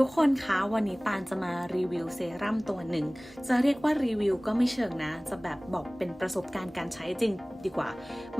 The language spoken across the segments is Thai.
ทุกคนคะวันนี้ตาลจะมารีวิวเซรั่มตัวหนึ่ง จะเรียกว่ารีวิวก็ไม่เชิงนะ จะแบบบอกเป็นประสบการณ์การใช้จริงดีกว่า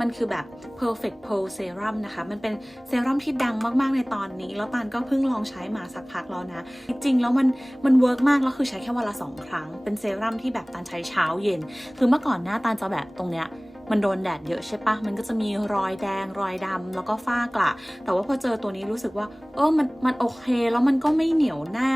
มันคือแบบ perfect pearl serum นะคะ มันเป็นเซรั่มที่ดังมากๆในตอนนี้ แล้วตาลก็เพิ่งลองใช้มาสักพักแล้วนะ จริงๆแล้วมันมันเวิร์กมากแล้วคือใช้แค่วันละสองครั้ง เป็นเซรั่มที่แบบตาลใช้เช้าเย็น คือเมื่อก่อนหน้าตาลจะแบบตรงเนี้ย มันโดนแดดเยอะใช่ปะมันก็จะมีรอยแดงรอยดำแล้วก็ฝ้ากระแต่ว่าพอเจอตัวนี้รู้สึกว่า เออมันมันโอเค แล้วมันก็ไม่เหนียวหน้า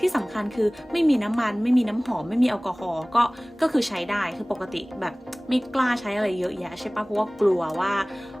ที่สำคัญคือไม่มีน้ำมัน ไม่มีน้ำหอม ไม่มีแอลกอฮอล์ก็ก็คือใช้ได้คือปกติแบบไม่กล้าใช้อะไรเยอะแยะใช่ปะเพราะว่ากลัวว่า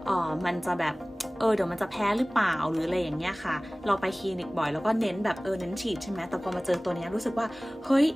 เออมันจะแบบเออเดี๋ยวมันจะแพ้หรือเปล่าหรืออะไรอย่างเงี้ยค่ะ เราไปคลินิกบ่อยแล้วก็เน้นแบบเออเน้นฉีดใช่ไหมแต่พอมาเจอตัวนี้รู้สึกว่าเฮ้ย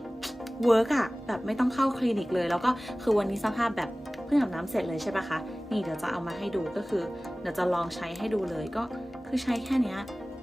เวิร์กอะแบบไม่ต้องเข้าคลินิกเลย แล้วก็คือวันนี้สภาพแบบ พิ่งอาบน้ำเสร็จเลยใช่ปะคะ นี่เดี๋ยวจะเอามาให้ดูก็คือ เดี๋ยวจะลองใช้ให้ดูเลยก็คือใช้แค่เนี้ย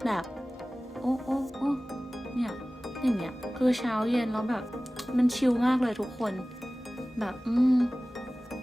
แบบโอ้โอ้โอ้เนี่ยอย่างเงี้ยคือเช้าเย็นแล้วแบบมันชิลมากเลยทุกคน แบบอืม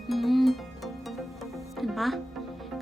อืมเห็นปะ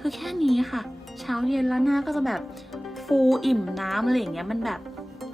คือแค่นี้ค่ะ เช้าเย็นแล้วหน้าก็จะแบบฟูอิ่มน้ำอะไรอย่างเงี้ยมันแบบ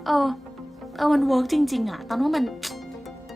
เออเออมันเวิร์กจริง ๆอะตอนว่ามัน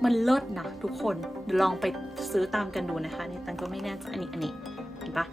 มันเลิศนะทุกคนเดี๋ยวลองไปซื้อตามกันดูนะคะนี่ตันก็ไม่แน่ใจอันนี้อันนี้เห็นปะ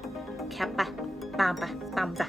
แคปปะตามปะตามจ้ะ